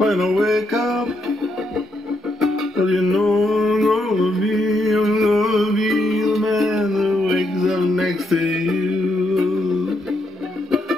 when I wake up, well, you know I'm gonna be, I'm gonna be the man that wakes up next to you.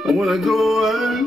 And when I go out,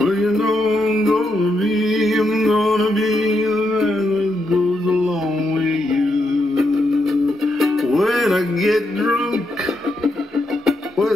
well, you know I'm gonna be, I'm gonna be the man that goes along with you. When I get drunk,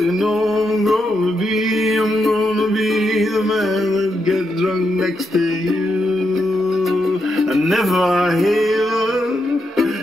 you know I'm gonna be, I'm gonna be the man that gets drunk next to you. And if I hear,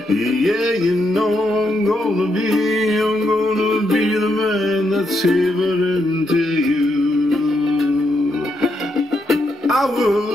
yeah, you know I'm gonna be, I'm gonna be the man that's shivering to you. I will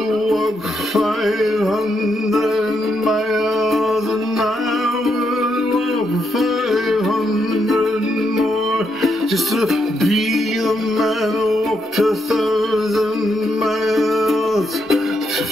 just to be the man who walked a thousand miles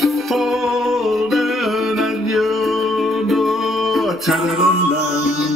to fall down at your door. Ta-da-dum-dum-dum,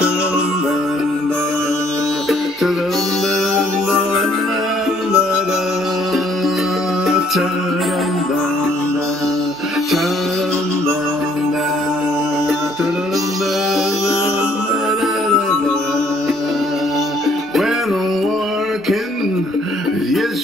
ta-da-dum-dum-dum, ta-da-dum-dum-dum-dum-dum, ta-da-dum-dum-dum,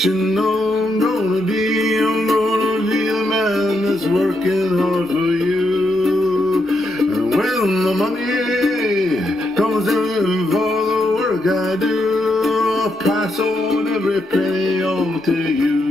you know I'm gonna be, I'm gonna be the man that's working hard for you. And when the money comes in for the work I do, I'll pass on every penny on to you.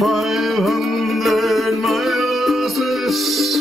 Walk 500 miles to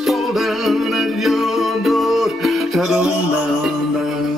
fall down at your door. Ta-da-dum-dum-dum,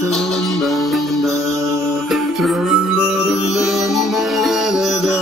ta-da-dum-dum-dum, ta-da-dum-dum-dum-da-da-da,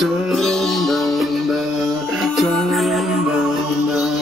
ta-da-dum-dum-dum, ta-da-dum-dum-dum,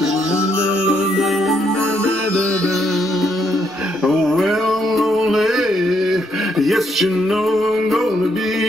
ta-da-dum-dum-dum-da-da-da. Well, lonely, yes, you know I'm gonna be,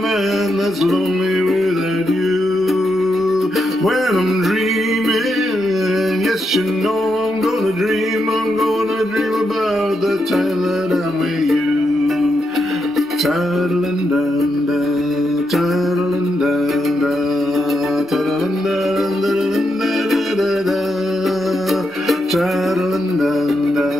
Man that's lonely without you. When I'm dreaming, yes, you know I'm gonna dream, I'm gonna dream about the time that I'm with you. Tiddling dun dun,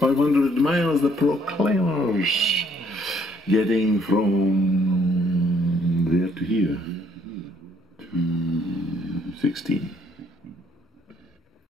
500 miles the Proclaimers getting from there to here to 16